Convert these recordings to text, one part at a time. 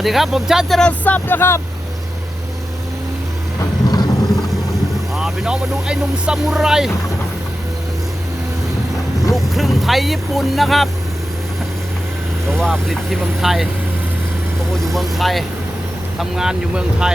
วัสดีครับ ผมชาติเจริญทรัพย์นะครับอ่าพี่น้องมาดูไอ้หนุ่มซามูไร ลูกครึ่งไทยญี่ปุ่นนะครับเพราะว่าผลิตที่เมืองไทยโตอยู่เมืองไทยทำงานอยู่เมืองไทย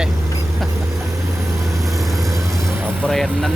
เอาแบรนนั้น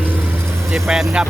เจแปนครับ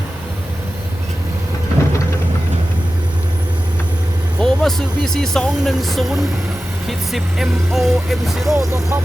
โคมาสึ PC 210 ขีด10 MO M0 ตัวท็อป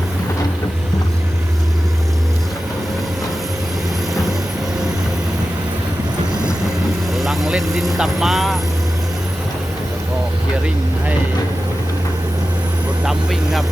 กำลังเล่นดินตับมาแล้วก็เคลียร์ริงให้รถดำวิ่งครับ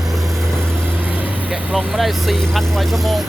แกะกลองมาได้ 4,000กว่าชั่วโมง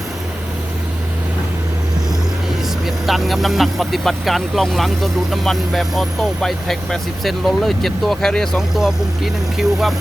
21ตันครับ น้ำหนักปฏิบัติการกล่องหลังตัวดูดน้ำมันแบบออโต้ไบเทค 80 เซนโรลเลอร์ 7 ตัว แคเรียร์ 2 ตัว บุงกี้1คิวครับ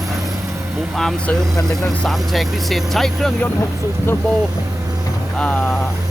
บูมอาร์มเสริมกันเลยกัน3แฉกพิเศษ ใช้เครื่องยนต์ 6 สูบเทอร์โบ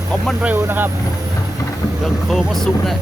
คอมมันเร็วนะครับเครื่องเครมาสุนะ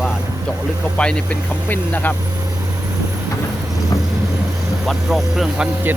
ว่าเจาะลึกเข้าไปนี่เป็นคัมมินนะครับ วัดรอบเครื่องพันเจ็ด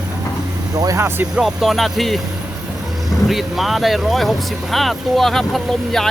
ร้อยห้าสิบรอบต่อนาทีรีดมาได้ร้อยหกสิบห้าตัวครับพัดลมใหญ่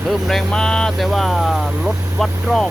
เพิ่มแรงมาแต่ว่าลดวัดรอบ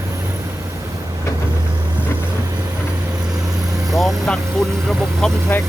รองดักฝุ่นระบบคอมแทค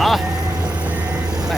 อะไป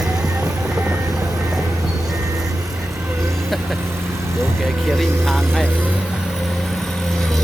เดี๋ยวแกเคลียร์ริงทางให้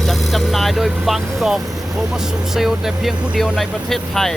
จัดจำหน่ายโดยบางกอกโทมัสสุเซล แต่เพียงผู้เดียวในประเทศไทย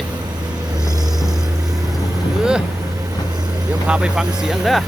เออเดี๋ยวพาไปฟังเสียงเด้อ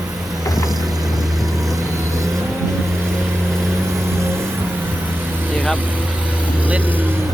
นี่ครับ เล่น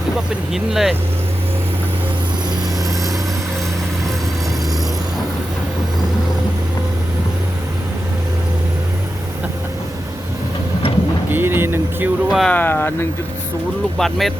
คิดว่าเป็นหินเลย เมื่อกี้นี่1คิวหรือว่า 1.0 ลูกบาทเมตร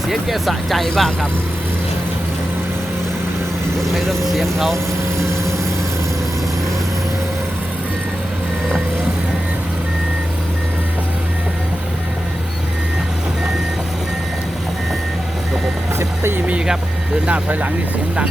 เสียงแกสะใจบ้างครับ ไม่เรื่องเสียงเขาระบบเซฟตี้มีครับ เดินหน้าถอยหลังนี่เสียงดัง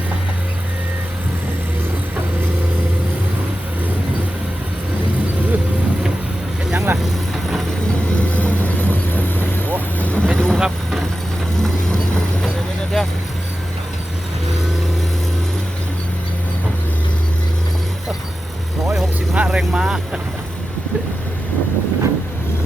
เป็นยังล่ะ โอ้ไปดูครับ เดี๋ยวเดี๋ยวเดี๋ยวร้อยหกสิบห้าแรงม้า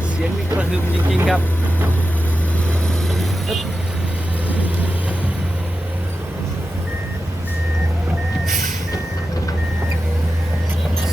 เสียงนี่กระหึ่มจริง ๆ ครับ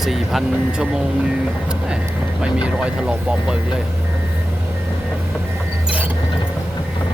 4,000ชั่วโมง ไม่มีรอยถลอกปอกเปิกเลย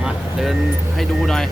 มาเดินให้ดูหน่อย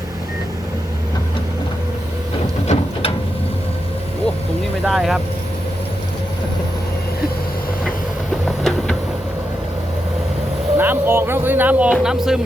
โอ้ ตรงนี้ไม่ได้ครับ น้ำออกนะตรงนี้น้ำออกน้ำซึม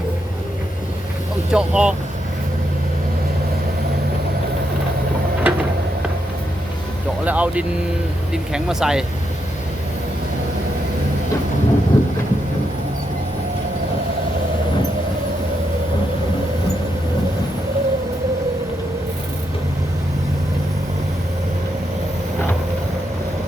ต้องเจาะออกเจาะแล้วเอาดินดินแข็งมาใส่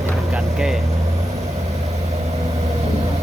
นี่เป็นการแก้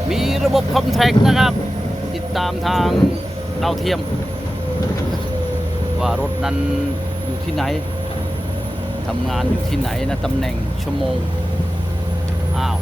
มี ระบบคอมแทคนะครับ ติดตามทางดาวเทียม ว่ารถนั้นอยู่ที่ไหนทำงานอยู่ที่ไหนนะตำแหน่งชั่วโมง อ้าว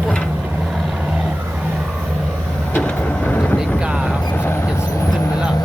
โอ้ยเดกาครับ270ขึ้นไปแล้ว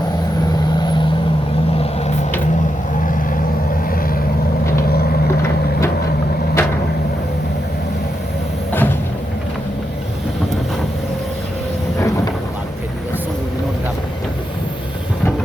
มาร์คเทนก็สู้อยู่นู่นครับ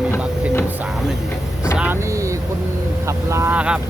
มีมาร์คเทนอยู่สามเลยดิสามนี่คนขับลาครับ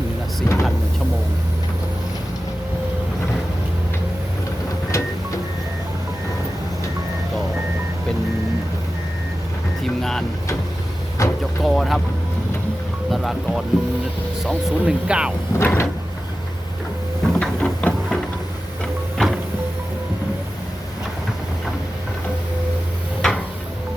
น่นอยู่นะสี่พันชั่วโมงก็เป็นทีมงานจกนครับตารากร 2019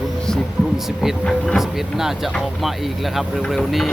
รุ่น 10 รุ่น 11รุ่น11 น่าจะออกมาอีกแล้วครับ เร็ว ๆ นี้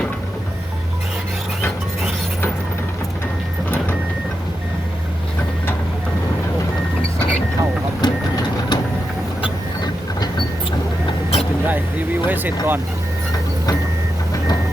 ได้รีวิวให้เสร็จก่อน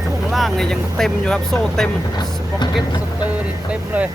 ช่วงล่างเนี่ยยังเต็มอยู่ครับ โซ่เต็มสป็อกเก็ตสเตอร์เต็มเลย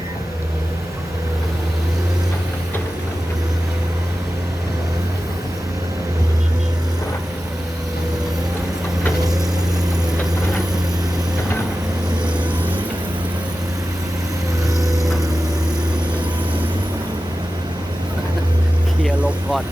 เคลียร์ลมก่อน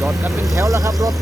จอดกันเป็นแถวแล้วครับรถ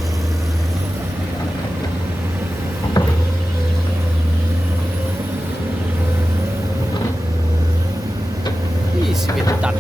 21 ตัน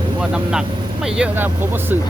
ถือว่าน้ำหนักไม่เยอะนะครับผมว่าสื่อ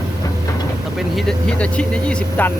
แต่เป็นฮิตาชิในย20 ตัน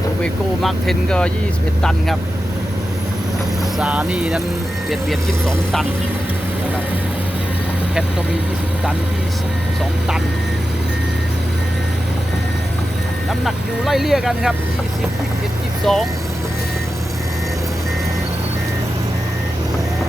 โอเวโกมาร์คเทนก็ 21 ตันครับ ซานี่นั้นเบียดเบียด22 ตันนะครับแคทก็มี 20 ตัน 22 ตัน น้ำหนักอยู่ไล่เลี่ยกันครับ 20 21 22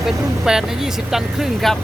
เป็นรุ่น8ใน 20 ตันครึ่งครับ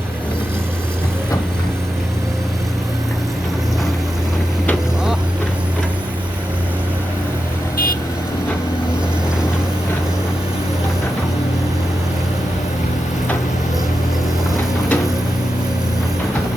อ๋อ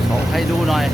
โชว์ให้ดูหน่อย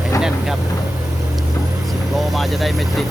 ให้แน่นครับสิบโลมาจะได้ไม่ติด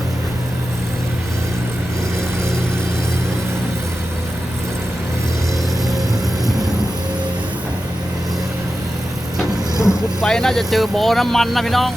คุณขุดไป น่าจะเจอโบน้ำมันนะพี่น้อง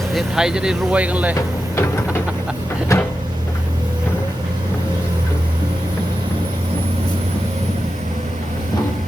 ประเทศไทยจะได้รวยกันเลย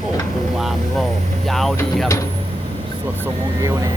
โอ้ปูมามนก็ยาวดีครับ สวดทรงองค์เอวนี่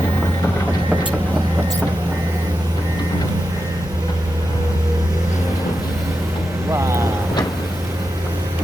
ว่า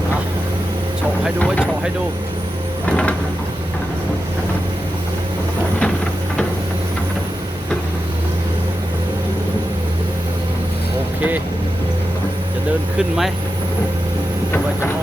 อะโชว์ให้ดูให้โชว์ให้ดู โอเค จะเดินขึ้นไหมหรือว่าจะอ้อ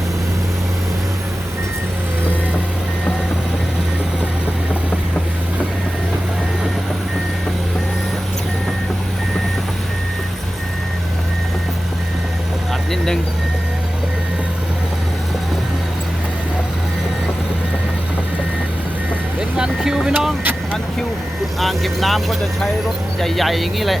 รถใหญ่ๆอย่างนี้แหละ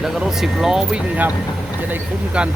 แล้วก็รถสิบล้อวิ่งครับ จะได้คุ้มกัน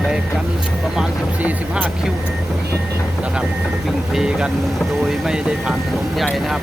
แบกกันประมาณ 14-15 คิวนะครับวิ่งเทกันโดยไม่ได้ผ่านถนนใหญ่นะครับ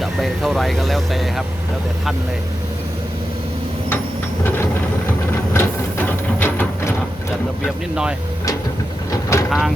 จะแบกเท่าไรก็แล้วแต่ครับ แล้วแต่ท่านเลยจัดระเบียบนิดหน่อยทาง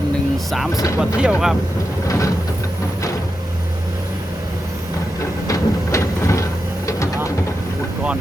วันหนึ่ง30 กว่าเที่ยวครับอุดก่อน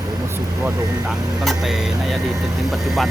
โอ้มาสุดว่าโด่งดังตั้งแต่ในอดีตจนถึงปัจจุบัน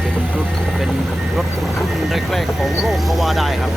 เป็นรถเป็นรถรุ่นแรกๆของโลกก็ว่าได้ครับ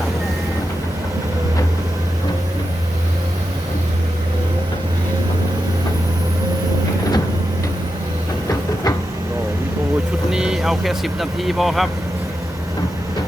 โอ้วิโอ ชุดนี้เอาแค่10นาทีพอครับ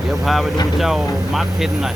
เดี๋ยวพาไปดูเจ้ามาร์คเทนหน่อย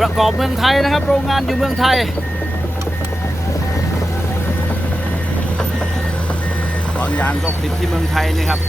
ประกอบเมืองไทยนะครับ โรงงานอยู่เมืองไทยบางอย่างก็ผลิตที่เมืองไทยนี่ครับ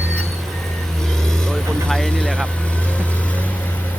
โดยคนไทยนี่แหละครับ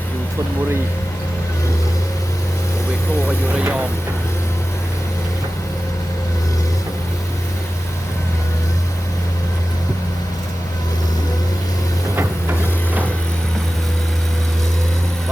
อยู่ชนบุรีโอเวโก้ก็อยู่ระยอง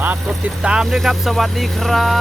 ากกดติดตามด้วยครับ สวัสดีครั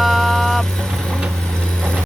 บ